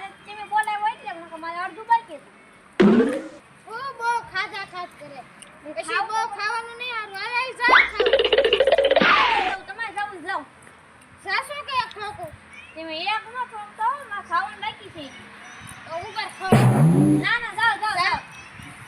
છે તમે બોલાવ્યો હોય એટલે નકર મારે અડધું બાકી ઓ બહુ ખાધા ખાત કરે. પછી બો બહુ ખાવાનું નહીં આ હાલ જા તમારે જવું જાઉં સાસુ કે ખોકો તમે એક નો તો માં ખાવાનું બાકી છે. તો ઉપર ખો ના ના જાઓ જાઓ. જાઓ.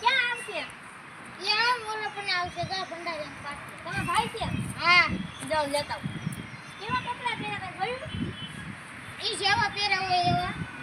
ક્યાં આવશે ક્યાં મોરો પણ આવશે જા ભંડારી પાસે તમે ભાઈ છે? હા. જાઓ લેતા. કેવા કપડા પહેર્યા કઈ જોયું? ઈ જેવા પહેર્યા હોય એવા.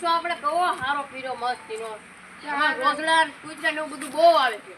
આ આપણે કેવો સારો પીરો મસ્ત એનો આમાં રોજડા ને એવું બધું બહુ આવે છે.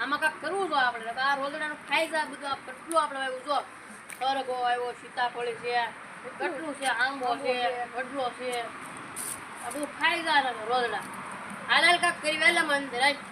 આમાં કાંક કરવું જો આપણે આ રોજડાનું ખાઈ જાય બધું આ કેટલું આપણે આવ્યું જો સરગો આવ્યો સીતાફળી છે કેટલું છે આંબો છે વડલો છે. આ બધું ખાઈ જાય ને રોજડા. હાલ કાંક કરી વહેલા મંદિર એટલે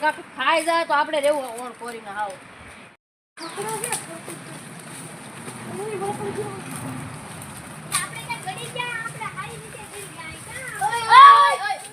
કાંક ખાઈ જાય તો આપણે રહેવું ઓણ કોરીને આવો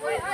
Wait, I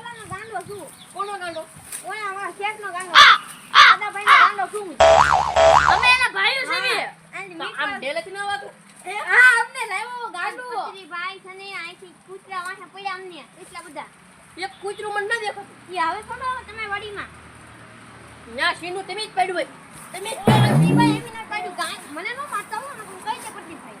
શીનું તમે જ પાડ્યું હોય. તમે જ કચરીભાઈ એમી ના પડ્યું ગાંડ મને નો મારતા હો હું કઈ છે કચરીભાઈ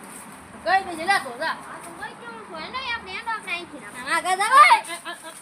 કઈ દેજે, લા તો, જા. આ તો કઈ કેવું છું એને આપણે એનો આપણે અહીંથી નાખો આ ગાધા ભાઈ.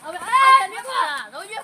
હવે આ તને બા, જોજો.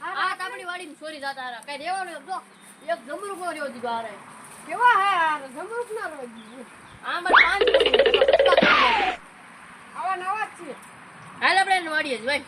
આ તાપડી વાડીમાં ચોરી જાતા. કાંઈ રહેવાનું જો. એક જમરૂક નો રહ્યો દીધો હારે. કેવા હે આ જમરૂક ના ગયા. ગયા? આવા નવા જ છે હાલ આપણે વાડીએ જ ભાઈ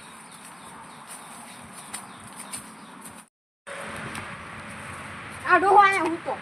આ ડોહો આયા હું તો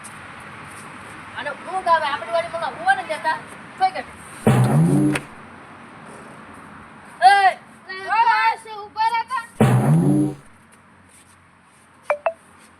અને હું આવે આપણી વાડી મોલા હોવા ન દેતા કોઈ કે એ પાસે ઉપર હતા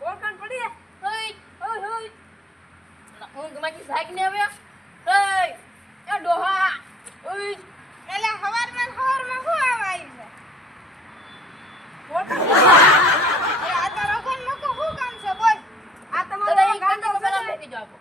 ઓળખાણ પડી હે? ઓય ઓય ઓય ઊંઘમાંથી જાગ ને આવે ઓય એ ડોહા ઓય એટલે હવારમાં ને હવારમાં શું આવા આવ્યું છે? ઓળખાણ પડી હે? એ આ તો રઘુન મકો શું કામ છે બોલ આ તો તમારો એ ગાંડો ગાંડો પેલા છે મૂકી દો આપો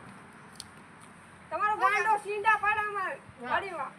તમારો ગાંડો સીંડા પાડામાં વાડીમાં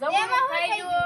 જમવાનું એમાં શું ખાઈ થઈ જો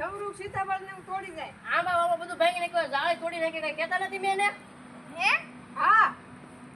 જમરૂક સીતાફળ ને એવું તોડી જાય આંબા બાબા બધું ભાંગી નાખ્યું જાળે તોડી નાખી કઈ કહેતા નથી મેં હે? હા.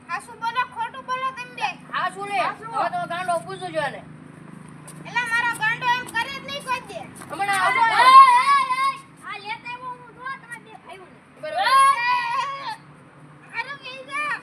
હાસુ બોલો? ખોટું બોલો તમે બે. આ શું લે? આ શું? હવે તો ગાંડો પૂછજો જો એને. એટલે મારો ગાંડો એમ કરે જ નહીં કોઈ દે. હમણાં આ આવજો. આ લેતા આવ્યો હું જો તમારે બે ભાઈઓને બરોબર. અરે કે જા.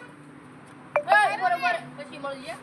બરોબર પછી મળીએ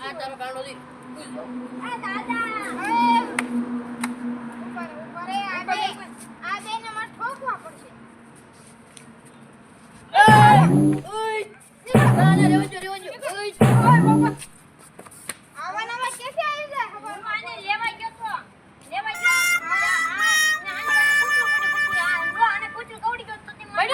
આ તારો ગાંડો દી પૂછો આ દાદા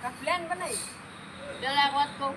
પ્લાન બનાવી? પેલા વાત કહું.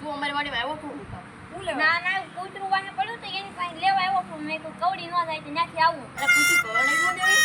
તું અમારી વાડીમાં આવ્યો લેવા? ના ના કૂતરું વાહે પડ્યું તો એની પાસે લેવા આવ્યો છું મેં કોઈ કવડી ન થાય તો ત્યાંથી આવું. અરે પૂછ્યું કરડે ન દેવી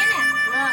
એને હા.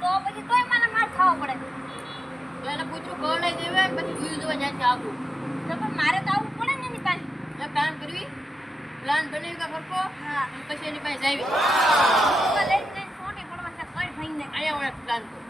તો પછી તોય મને માર ખાવા પડે. તો એને પૂછ્યું નહીં દેવે પછી જોયું જોવા જ્યાંથી આવું તો પણ મારે તો આવવું પડે ને એની પાસે. મેં પ્લાન કરવી? પ્લાન બનાવી કે ફરકો હા. પછી એની પાસે જાવી. તો લઈને સોટી પડવા છે કઈ ભાઈને અહીંયા પ્લાન કરું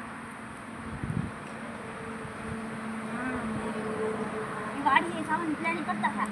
વાડીએ જવાની પ્લાનિંગ કરતા હતા.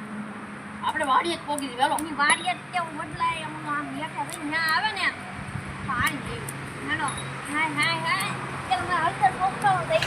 આપણે વાડીએ જ પોગી વેલો હાલો વાડીએ જ કેવું બદલાય એમ આમ બેઠા થઈ ત્યાં આવે ને પાણી જેવું હેલો હાય હાય હાય. ચાલો મેં હળદર પોખતો થઈ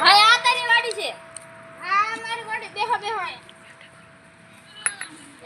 ભાઈ આ તારી વાડી છે? આ મારી વાડી બેહો બેહો.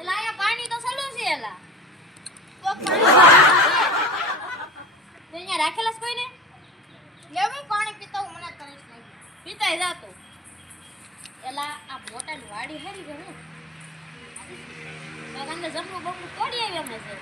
એલા અહીંયા પાણી તો સલું છે એલા. કોક પાણી રાખેલા છે કોઈને લેવું પાણી પીતો હું મને તરસ લાગી પીતાય જાતો. એલા આ મોટાની વાડી હરી ગયો ને. કાકાને જમવું તોડી આવી અમને છે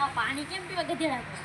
આ પાણી કેમ પીવા ગધેડા નહીં?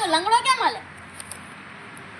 તો લંગડો કેમ હાલે?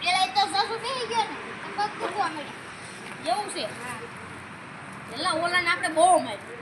પેલા એ તો સસુ બેહી ગયો ને. પગ દુખવા મળ્યા એવું છે? એલા ઓલાને આપણે બહુ માર્યું.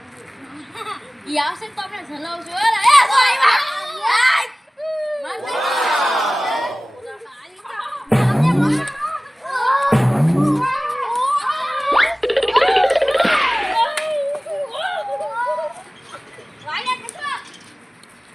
ઈ આવશે તો આપણે જલાવશું ઓલા, એ, તો આય! મારશે. વાયડા કચરો.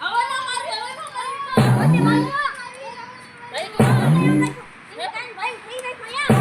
હવે ના મારશે, હવે ના મારશે. પછી મારશે. ભાઈ, તું મેં કાંઈ ભાઈ ફ્રી રાખ્યો યાર.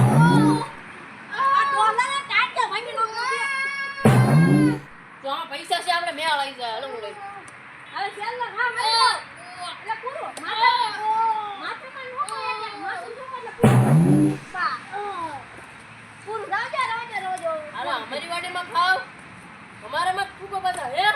આ ડોલાને ટાંટ્યા ભાંગી નાખ્યો. તો આમાં પૈસા છે આપણે મેળ આવી જાય માં અમારી વાડીમાં ખાવ અમારામાં ખૂબ બધા હે?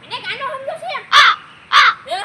મને ગાંડો સમજો છે હે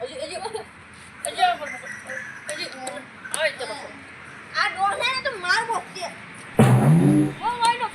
હજી હજી હજી હજી આવે છે બસ આ ડોલાને તો મારવો છે ઓ વાયનો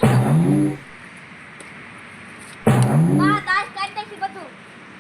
બા દાસ કાઢી નાખી બધું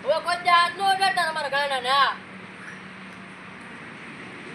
હવે કોઈ દે હાથ નો અડાડતા અમારા ગાંડા ને આ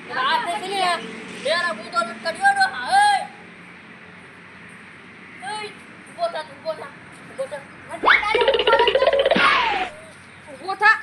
એટલે હાથ ને છે ને મેરા બૂતો લટકડ્યો નો હા એ એ ઊભો થા તું, ઊભો થા ઊભો થા વટા કાઢે ઊભો થા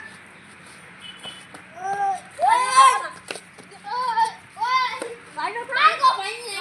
વાયનો ભાગો ભાઈ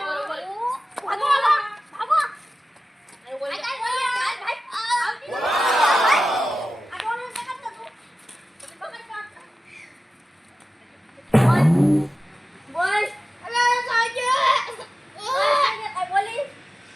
બરોબર. ભાગો ભાગો ભાગો એ બોલી.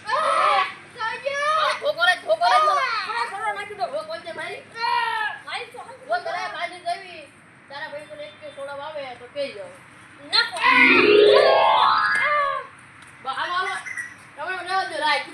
આ ઠોકરે ઠોકરે મને. હવે કોઈ દે મારી બોલ તારે કાજી જવી તારા ભાઈ તો એક કે સોડા આવે તો કહી જાવ બા હાલો હાલો તમે રહેવા દો રાઈ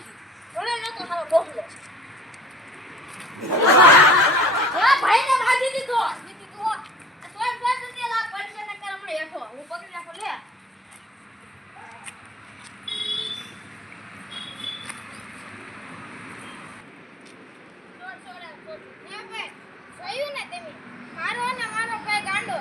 જોયું ને તમે. મારો અને મારો ભાઈ ગાંડો.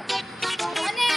અને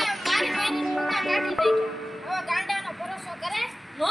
મારી છૂટા કાઢી નાખ્યા હવે ગાંડાનો ભરોસો કરે નો